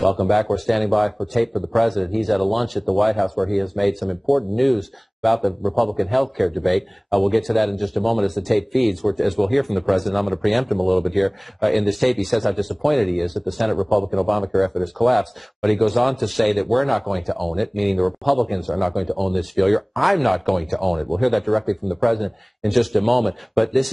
Welcome back. We're standing by for tape for the president. He's at a lunch at the White House where he has made some important news about the Republican health care debate. Uh, we'll get to that in just a moment as the tape feeds. As we'll hear from the president, I'm going to preempt him a little bit here. Uh, in this tape, he says how disappointed he is that the Senate Republican Obamacare effort has collapsed. But he goes on to say that we're not going to own it, meaning the Republicans are not going to own this failure. I'm not going to own it. We'll hear that directly from the president in just a moment. But this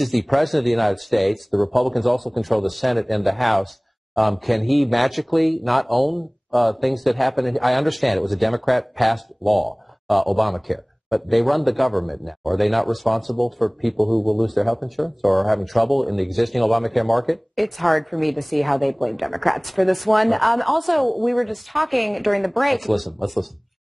is the president of the United States. The Republicans also control the Senate and the House. Um, can he magically not own uh, things that happen? I understand it was a Democrat passed law, uh, Obamacare, but they run the government now. Are they not responsible for people who will lose their health insurance or are having trouble in the existing Obamacare market? It's hard for me to see how they blame Democrats for this one. Right. Um, also, we were just talking during the break. Let's listen. Let's listen.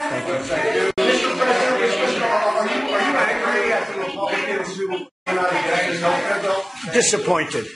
Thank you. Thank you. Mr. President, are you, are you angry at the Republicans who came out against this health bill? Disappointed.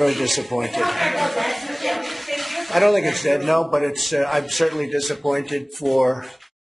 Very disappointed. I don't think it's dead, no, but it's. Uh, I'm certainly disappointed. For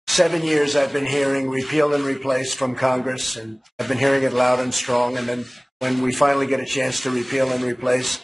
seven years, I've been hearing repeal and replace from Congress, and I've been hearing it loud and strong. And then when we finally get a chance to repeal and replace,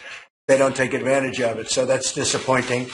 they don't take advantage of it. So that's disappointing.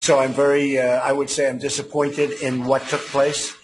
So I'm very. Uh, I would say I'm disappointed in what took place.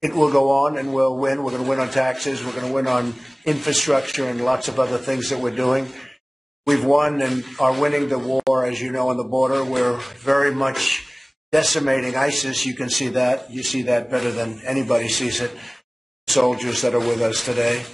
It will go on, and we'll win. We're going to win on taxes. We're going to win on infrastructure and lots of other things that we're doing. We've won and are winning the war, as you know, on the border. We're very much decimating ISIS. You can see that. You see that better than anybody sees it. Soldiers that are with us today.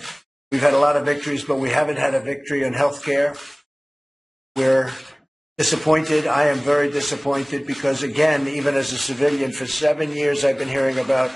We've had a lot of victories, but we haven't had a victory in health care. We're disappointed. I am very disappointed because, again, even as a civilian, for seven years I've been hearing about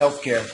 health care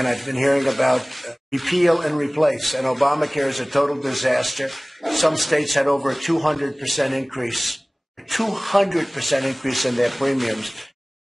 and I've been hearing about repeal and replace, and Obamacare is a total disaster. Some states had over a 200% increase, 200% increase in their premiums,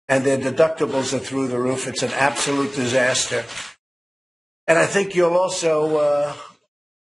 and their deductibles are through the roof. It's an absolute disaster. And I think you'll also uh,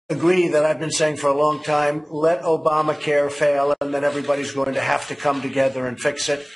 agree that I've been saying for a long time let Obamacare fail, and then everybody's going to have to come together and fix it.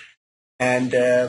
And uh,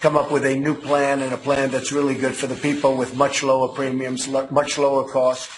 come up with a new plan and a plan that's really good for the people with much lower premiums, much lower costs,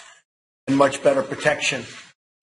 and much better protection.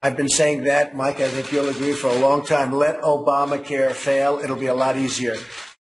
I've been saying that, Mike, I think you'll agree for a long time. Let Obamacare fail. It'll be a lot easier.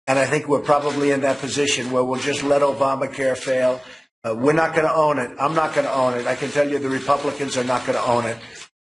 And I think we're probably in that position where we'll just let Obamacare fail. Uh, we're not going to own it. I'm not going to own it. I can tell you the Republicans are not going to own it.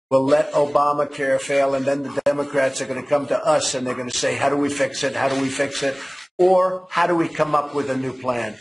We'll let Obamacare fail, and then the Democrats are going to come to us and they're going to say, how do we fix it? How do we fix it? Or how do we come up with a new plan?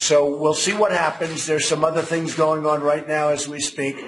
So we'll see what happens. There's some other things going on right now as we speak.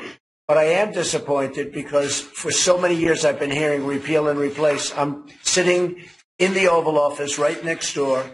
But I am disappointed because for so many years I've been hearing repeal and replace. I'm sitting in the Oval Office right next door,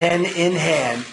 pen in hand,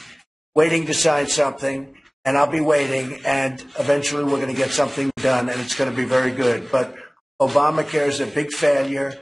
waiting to sign something, and I'll be waiting, and eventually we're going to get something done, and it's going to be very good. But Obamacare is a big failure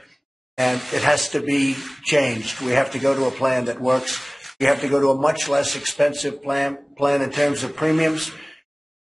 and it has to be changed. We have to go to a plan that works. We have to go to a much less expensive plan, plan in terms of premiums,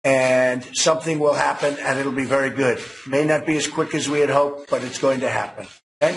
and something will happen, and it'll be very good. May not be as quick as we had hoped, but it's going to happen. Okay?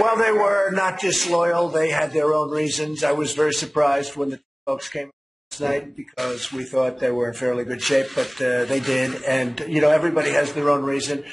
Well, they were not disloyal. They had their own reasons. I was very surprised when the folks came tonight because we thought they were in fairly good shape, but uh, they did. And, you know, everybody has their own reason.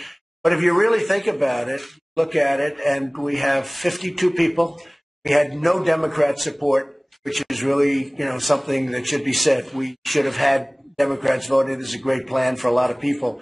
But if you really think about it, look at it, and we have 52 people. We had no Democrat support, which is really, you know, something that should be said. We should have had Democrats voting. This is a great plan for a lot of people.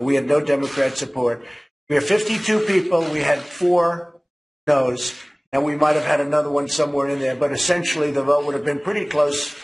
We had no Democrat support. We have 52 people. We had four no's, and we might have had another one somewhere in there. But essentially, the vote would have been pretty close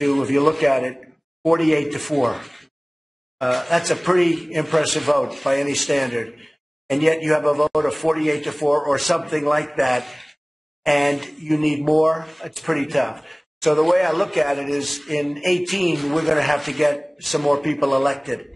to, if you look at it, 48 to 4. Uh, that's a pretty impressive vote by any standard. And yet you have a vote of 48 to 4 or something like that, and you need more. It's pretty tough. So the way I look at it is in 18, we're going to have to get some more people elected.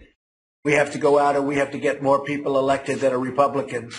We have to go out and we have to get more people elected that are Republicans.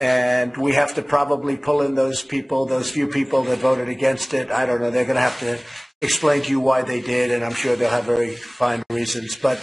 And we have to probably pull in those people, those few people that voted against it. I don't know. They're going to have to explain to you why they did, and I'm sure they'll have very fine reasons. But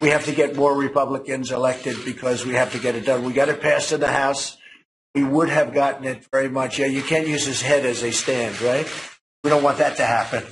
we have to get more Republicans elected because we have to get it done. We got it passed in the House. We would have gotten it very much. Yeah, you can't use his head as a stand, right? We don't want that to happen.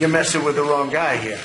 You're messing with the wrong guy here.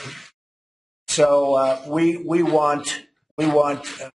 So uh, we we want we want. Uh,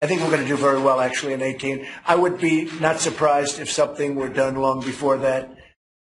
I think we're going to do very well actually in 18. I would be not surprised if something were done long before that.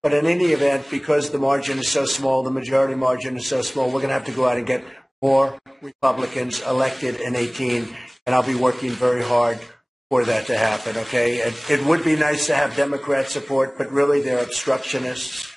But in any event, because the margin is so small, the majority margin is so small, we're going to have to go out and get more Republicans elected in 18, and I'll be working very hard for that to happen, okay? It, it would be nice to have Democrat support, but really they're obstructionists.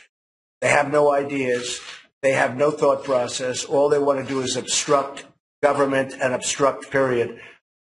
They have no ideas. They have no thought process. All they want to do is obstruct government and obstruct, period.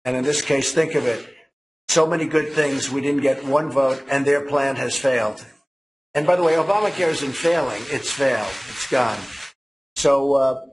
And in this case, think of it. So many good things, we didn't get one vote, and their plan has failed. And by the way, Obamacare isn't failing. It's failed. It's gone. So uh,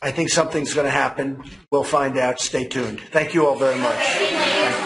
I think something's going to happen. We'll find out. Stay tuned. Thank you all very much. Thank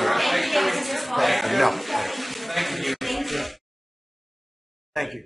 you. Thank you. No. Thank you. Thank you.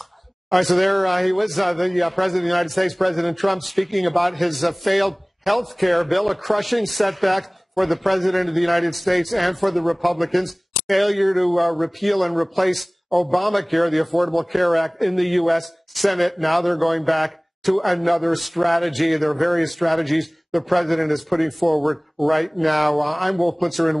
All right, so there uh, he was, uh, the uh, President of the United States, President Trump, speaking about his uh, failed health care bill, a crushing setback for the President of the United States and for the Republicans, failure to uh, repeal and replace Obamacare, the Affordable Care Act in the U.S. Senate. Now they're going back to another strategy. There are various strategies the president is putting forward right now. Uh, I'm Wolf Blitzer in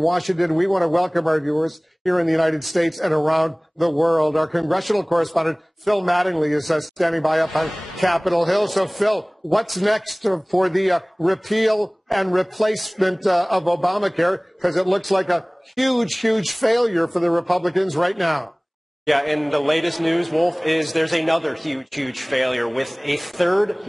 Washington. We want to welcome our viewers here in the United States and around the world. Our congressional correspondent, Phil Mattingly, is uh, standing by up on Capitol Hill. So, Phil, what's next for the uh, repeal and replacement uh, of Obamacare? Because it looks like a huge, huge failure for the Republicans right now. Yeah, and the latest news, Wolf, is there's another huge, huge failure with a third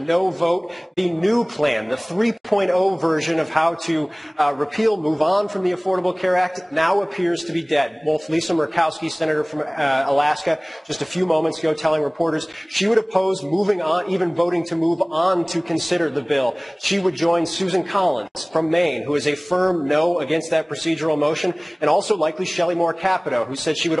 no vote. The new plan, the 3.0 version of how to uh, repeal, move on from the Affordable Care Act, now appears to be dead. Wolf, Lisa Murkowski, senator from uh, Alaska, just a few moments ago telling reporters she would oppose moving on, even voting to move on to consider the bill. She would join Susan Collins from Maine, who is a firm no against that procedural motion, and also likely Shelley Moore Capito, who said she would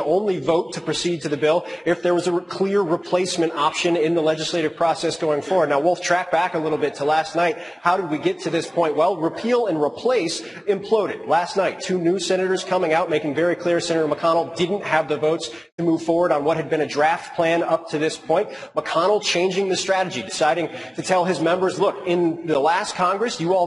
only vote to proceed proceed to the bill if there was a clear replacement option in the legislative process going forward. Now, we'll track back a little bit to last night. How did we get to this point? Well, repeal and replace imploded. Last night, two new senators coming out making very clear Senator McConnell didn't have the votes to move forward on what had been a draft plan up to this point. McConnell changing the strategy, deciding to tell his members, look, in the last Congress, you all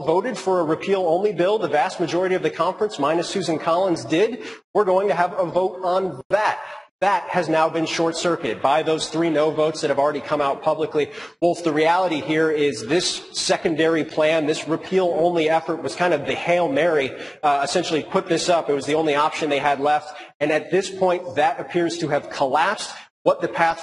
voted for a repeal only bill. The vast majority of the conference, minus Susan Collins, did. We're going to have a vote on that. That has now been short circuited by those three no votes that have already come out publicly. Wolf, the reality here is this secondary plan, this repeal only effort was kind of the Hail Mary, uh, essentially put this up. It was the only option they had left. And at this point, that appears to have collapsed. What the path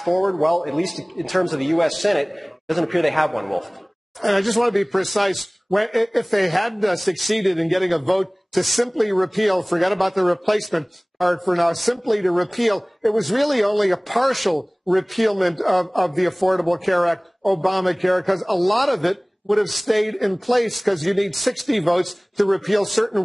forward? Well, at least in terms of the U.S. Senate, doesn't appear they have one, Wolf. And I just want to be precise. If they had uh, succeeded in getting a vote to simply repeal, forget about the replacement part for now, simply to repeal, it was really only a partial repealment of, of the Affordable Care Act, Obamacare, because a lot of it would have stayed in place because you need 60 votes to repeal certain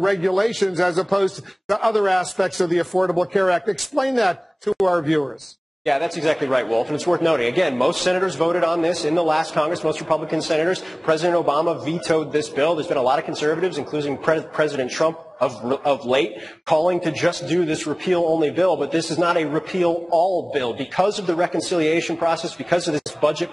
regulations as opposed to other aspects of the Affordable Care Act. Explain that to our viewers. Yeah, that's exactly right, Wolf. And it's worth noting. Again, most senators voted on this in the last Congress, most Republican senators. President Obama vetoed this bill. There's been a lot of conservatives, including Pre- President Trump, of, of late, calling to just do this repeal only bill, but this is not a repeal all bill. Because of the reconciliation process, because of this budget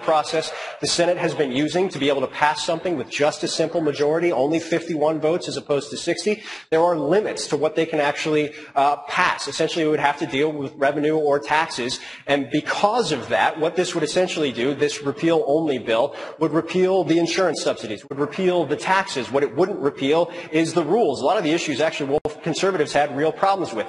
process the Senate has been using to be able to pass something with just a simple majority, only 51 votes as opposed to 60, there are limits to what they can actually uh, pass. Essentially, it would have to deal with revenue or taxes. And because of that, what this would essentially do, this repeal only bill, would repeal the insurance subsidies, would repeal the taxes. What it wouldn't repeal is the rules. A lot of the issues actually Wolf conservatives had real problems with.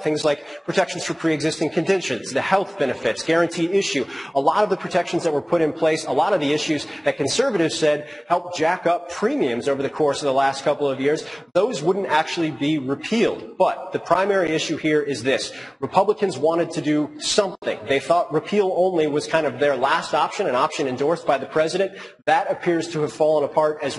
Things like protections for pre-existing conditions, the health benefits, guarantee issue. A lot of the protections that were put in place, a lot of the issues that conservatives said helped jack up premiums over the course of the last couple of years, those wouldn't actually be repealed. But the primary issue here is this. Republicans wanted to do something. They thought repeal only was kind of their last option, an option endorsed by the president. That appears to have fallen apart as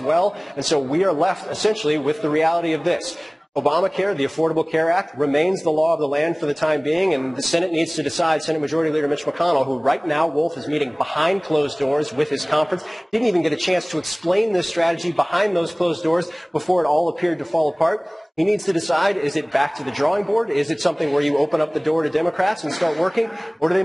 well. And so we are left essentially with the reality of this. Obamacare, the Affordable Care Act, remains the law of the land for the time being, and the Senate needs to decide. Senate Majority Leader Mitch McConnell, who right now, Wolf, is meeting behind closed doors with his conference, didn't even get a chance to explain this strategy behind those closed doors before it all appeared to fall apart. He needs to decide, is it back to the drawing board? Is it something where you open up the door to Democrats and start working? Or do they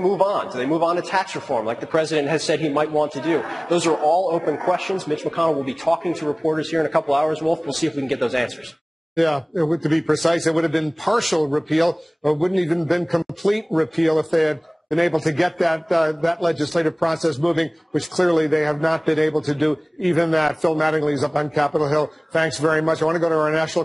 move on? Do they move on to tax reform like the president has said he might want to do? Those are all open questions. Mitch McConnell will be talking to reporters here in a couple hours, Wolf. We'll see if we can get those answers. Yeah, would, to be precise, it would have been partial repeal, or wouldn't even been complete repeal if they had been able to get that uh, that legislative process moving, which clearly they have not been able to do. Even that. Phil Mattingly is up on Capitol Hill. Thanks very much. I want to go to our national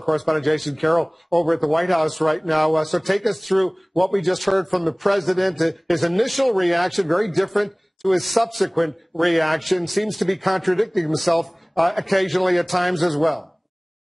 correspondent Jason Carroll over at the White House right now. Uh, so take us through what we just heard from the president. His initial reaction very different to his subsequent reaction. Seems to be contradicting himself uh, occasionally at times as well.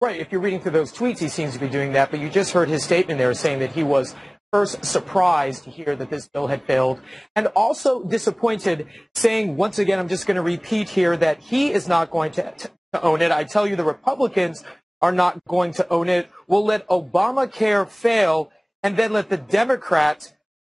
Right. If you're reading through those tweets, he seems to be doing that. But you just heard his statement there saying that he was first surprised to hear that this bill had failed and also disappointed saying once again i'm just going to repeat here that he is not going to, to, own it i tell you the republicans are not going to own it we'll let obamacare fail and then let the democrats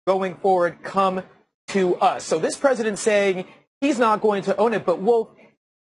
going forward come to us so this president saying he's not going to own it but wolf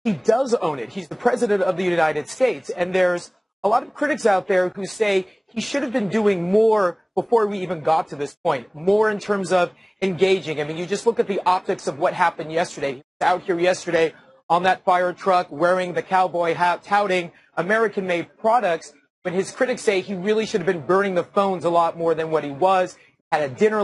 he does own it he's the president of the united states and there's a lot of critics out there who say he should have been doing more before we even got to this point, more in terms of engaging. I mean, you just look at the optics of what happened yesterday. He was out here yesterday on that fire truck wearing the cowboy hat, touting American made products. But his critics say he really should have been burning the phones a lot more than what he was. Had a dinner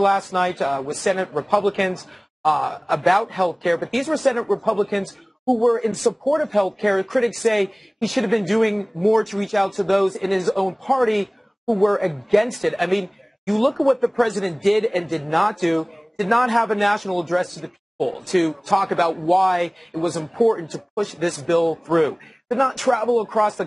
last night uh, with Senate Republicans uh, about health care, but these were Senate Republicans who were in support of health care. Critics say he should have been doing more to reach out to those in his own party who were against it. I mean, you look at what the president did and did not do, did not have a national address to the people to talk about why it was important to push this bill through, did not travel across the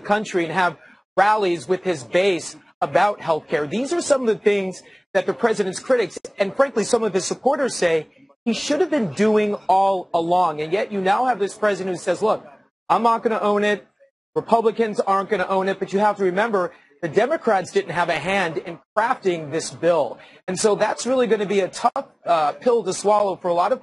country and have rallies with his base about health care. These are some of the things that the president's critics and frankly some of his supporters say he should have been doing all along. And yet you now have this president who says, look, I'm not going to own it. Republicans aren't going to own it. But you have to remember the Democrats didn't have a hand in crafting this bill. And so that's really going to be a tough uh, pill to swallow for a lot of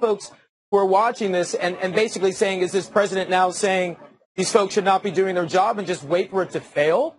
folks who are watching this and, and basically saying, is this president now saying these folks should not be doing their job and just wait for it to fail?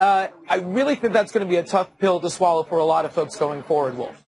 Uh, I really think that's going to be a tough pill to swallow for a lot of folks going forward, Wolf.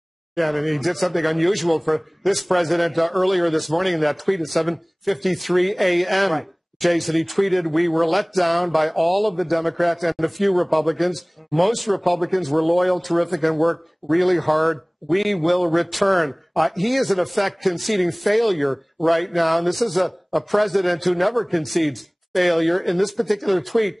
Yeah, and he did something unusual for this president uh, earlier this morning in that tweet at 7:53 a.m. Right. Jason, he tweeted, We were let down by all of the Democrats and a few Republicans. Most Republicans were loyal, terrific, and worked really hard. We will return. Uh, he is, in effect, conceding failure right now. And this is a, a president who never concedes failure. In this particular tweet,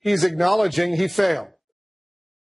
he's acknowledging he failed.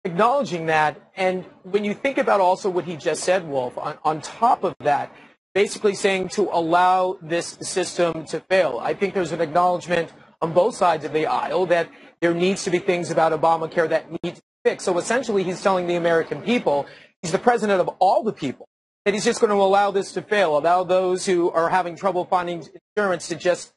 Acknowledging that. And when you think about also what he just said, Wolf, on, on top of that, basically saying to allow this system to fail. I think there's an acknowledgement on both sides of the aisle that there needs to be things about Obamacare that need to be fixed. So essentially, he's telling the American people, he's the president of all the people, that he's just going to allow this to fail, allow those who are having trouble finding insurance to just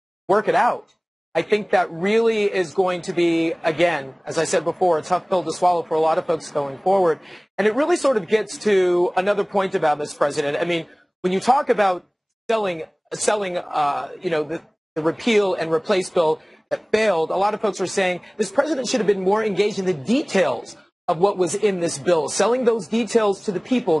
work it out. I think that really is going to be, again, as I said before, a tough pill to swallow for a lot of folks going forward. And it really sort of gets to another point about this president. I mean, when you talk about selling, selling, uh, you know, the, the repeal and replace bill that failed, a lot of folks are saying this president should have been more engaged in the details of what was in this bill, selling those details to the people,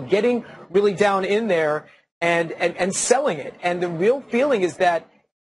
getting really down in there and, and, and selling it. And the real feeling is that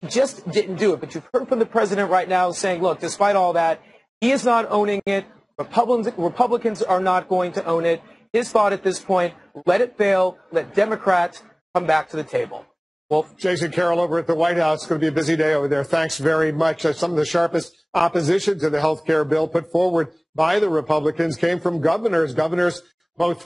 just didn't do it. But you've heard from the president right now saying, look, despite all that, he is not owning it. Republicans, Republicans are not going to own it. His thought at this point, let it fail, let Democrats come back to the table. Well, Jason Carroll over at the White House. It's going to be a busy day over there. Thanks very much. Uh, some of the sharpest opposition to the health care bill put forward by the Republicans came from governors, governors both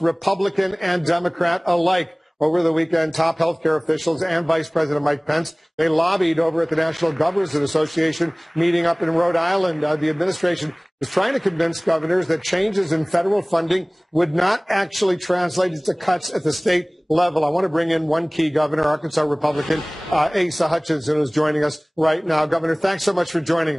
Republican and Democrat alike. Over the weekend, top healthcare officials and Vice President Mike Pence, they lobbied over at the National Governors Association meeting up in Rhode Island. Uh, the administration was trying to convince governors that changes in federal funding would not actually translate into cuts at the state level. I want to bring in one key governor, Arkansas Republican uh, Asa Hutchinson, who's joining us right now. Governor, thanks so much for joining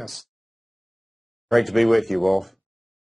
us. Great to be with you, Wolf.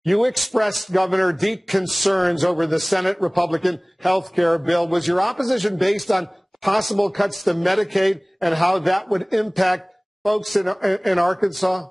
You expressed, Governor, deep concerns over the Senate Republican health care bill. Was your opposition based on possible cuts to Medicaid and how that would impact folks in, in Arkansas?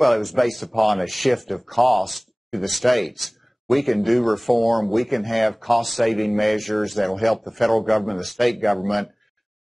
Well, it was based upon a shift of cost to the states. We can do reform. We can have cost saving measures that will help the federal government, the state government.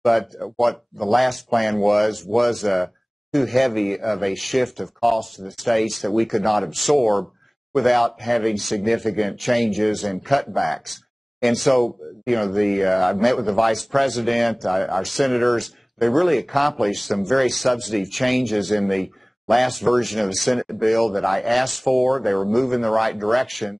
But what the last plan was, was a too heavy of a shift of cost to the states that we could not absorb without having significant changes and cutbacks. And so, you know, the uh, I met with the vice president, uh, our senators. They really accomplished some very substantive changes in the last version of the Senate bill that I asked for. They were moving in the right direction,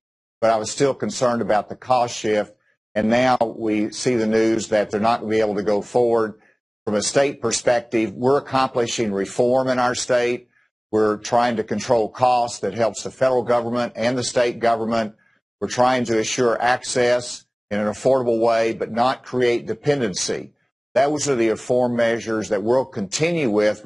but I was still concerned about the cost shift. And now we see the news that they're not going to be able to go forward. From a state perspective, we're accomplishing reform in our state. We're trying to control costs that helps the federal government and the state government. We're trying to assure access in an affordable way, but not create dependency. Those are the reform measures that we'll continue with,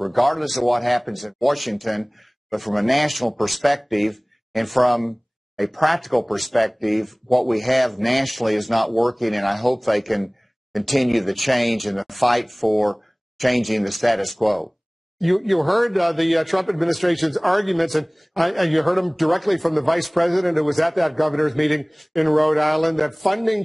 regardless of what happens in Washington. But from a national perspective and from a practical perspective, what we have nationally is not working, and I hope they can continue the change and the fight for changing the status quo. You, you heard uh, the uh, Trump administration's arguments, and, uh, and you heard them directly from the vice president who was at that governor's meeting in Rhode Island that funding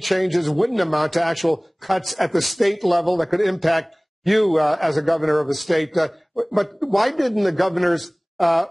changes wouldn't amount to actual cuts at the state level that could impact you uh, as a governor of a state. Uh, but why didn't the governors, uh,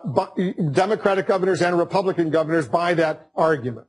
Democratic governors and Republican governors, buy that argument?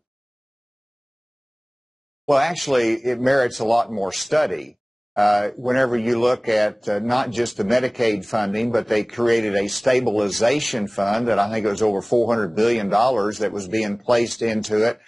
Well, actually, it merits a lot more study. Uh, whenever you look at uh, not just the Medicaid funding, but they created a stabilization fund that I think it was over $400 billion that was being placed into it.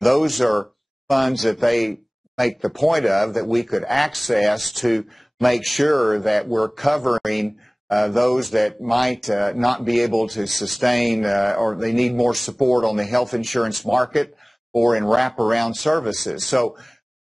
Those are funds that they make the point of that we could access to make sure that we're covering uh, those that might uh, not be able to sustain uh, or they need more support on the health insurance market or in wraparound services. So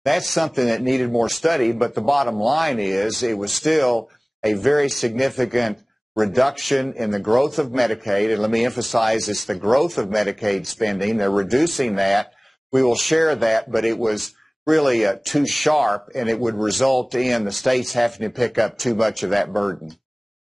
that's something that needed more study, but the bottom line is it was still a very significant reduction in the growth of Medicaid. And let me emphasize it's the growth of Medicaid spending. They're reducing that. We will share that, but it was really uh, too sharp and it would result in the states having to pick up too much of that burden.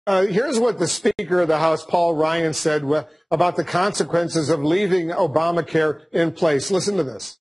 Uh, here's what the Speaker of the House, Paul Ryan, said about the consequences of leaving Obamacare in place. Listen to this.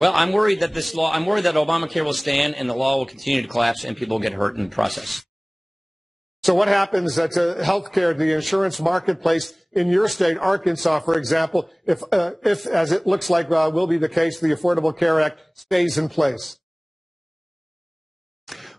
Well, I'm worried that this law, I'm worried that Obamacare will stand and the law will continue to collapse and people will get hurt in the process. So what happens at health care, the insurance marketplace in your state, Arkansas, for example, if, uh, if as it looks like uh, will be the case, the Affordable Care Act stays in place?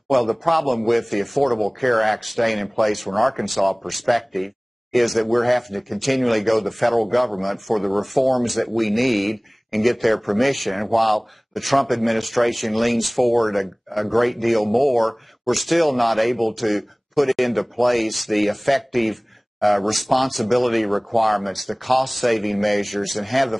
Well, the problem with the Affordable Care Act staying in place from an Arkansas perspective is that we're having to continually go to the federal government for the reforms that we need and get their permission. While the Trump administration leans forward a, a great deal more, we're still not able to put into place the effective uh, responsibility requirements, the cost saving measures, and have the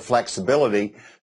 flexibility.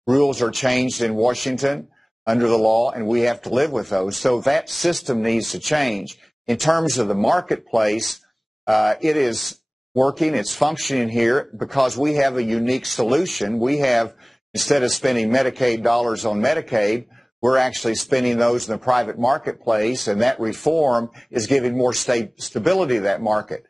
Rules are changed in Washington under the law, and we have to live with those. So that system needs to change. In terms of the marketplace, uh, it is working, it's functioning here because we have a unique solution. We have Instead of spending Medicaid dollars on Medicaid, we're actually spending those in the private marketplace, and that reform is giving more sta- stability to that market.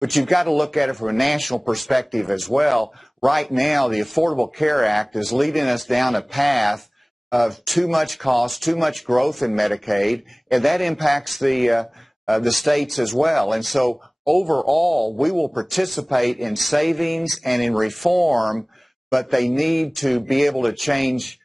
But you've got to look at it from a national perspective as well. Right now, the Affordable Care Act is leading us down a path of too much cost, too much growth in Medicaid, and that impacts the uh, uh, the states as well. And so overall, we will participate in savings and in reform but they need to be able to change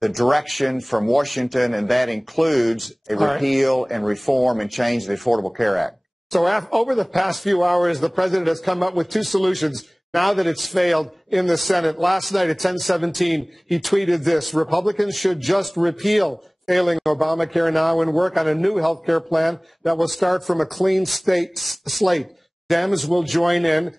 the direction from Washington, and that includes a All repeal right. and reform and change the Affordable Care Act. So over the past few hours, the president has come up with two solutions now that it's failed in the Senate. Last night at 1017, he tweeted this, Republicans should just repeal failing Obamacare now and work on a new health care plan that will start from a clean state slate. Dems will join in.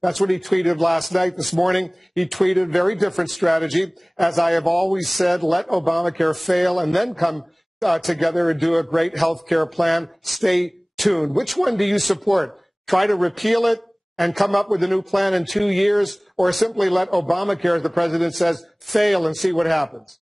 That's what he tweeted last night. This morning, he tweeted very different strategy. As I have always said, let Obamacare fail and then come uh, together and do a great health care plan. Stay tuned. Which one do you support? Try to repeal it and come up with a new plan in two years or simply let Obamacare, as the president says, fail and see what happens?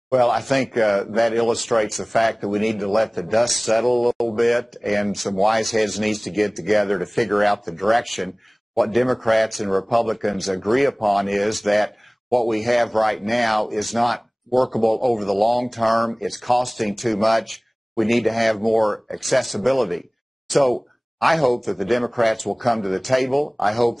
Well, I think uh, that illustrates the fact that we need to let the dust settle a little bit, and some wise heads needs to get together to figure out the direction. What Democrats and Republicans agree upon is that what we have right now is not workable over the long term. It's costing too much. We need to have more accessibility. So I hope that the Democrats will come to the table. I hope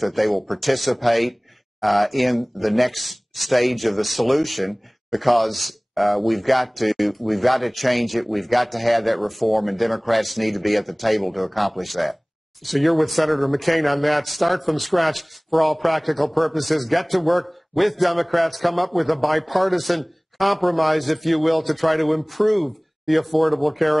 that they will participate uh, in the next stage of the solution because uh, we've got to we've got to change it. We've got to have that reform, and Democrats need to be at the table to accomplish that. So you're with Senator McCain on that. Start from scratch for all practical purposes. Get to work with Democrats. Come up with a bipartisan compromise, if you will, to try to improve the Affordable Care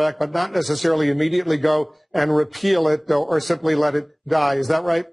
Act, but not necessarily immediately go and repeal it or simply let it die. Is that right?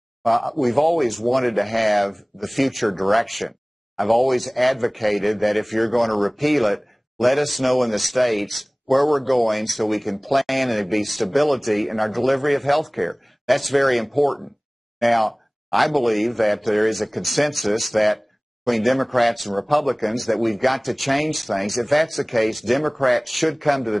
Uh, we've always wanted to have the future direction. I've always advocated that if you're going to repeal it, let us know in the states where we're going so we can plan and be stability in our delivery of health care. That's very important. Now, I believe that there is a consensus that between Democrats and Republicans that we've got to change things. If that's the case, Democrats should come to the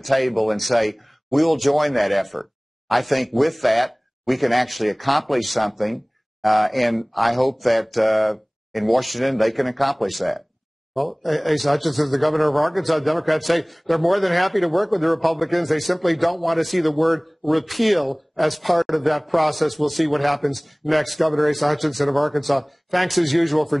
table and say, we will join that effort. I think with that, we can actually accomplish something. Uh, and I hope that uh, in Washington, they can accomplish that. Well, Asa Hutchinson, the governor of Arkansas, Democrats say they're more than happy to work with the Republicans. They simply don't want to see the word repeal as part of that process. We'll see what happens next. Governor Asa Hutchinson of Arkansas, thanks as usual for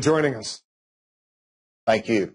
joining us. Thank you.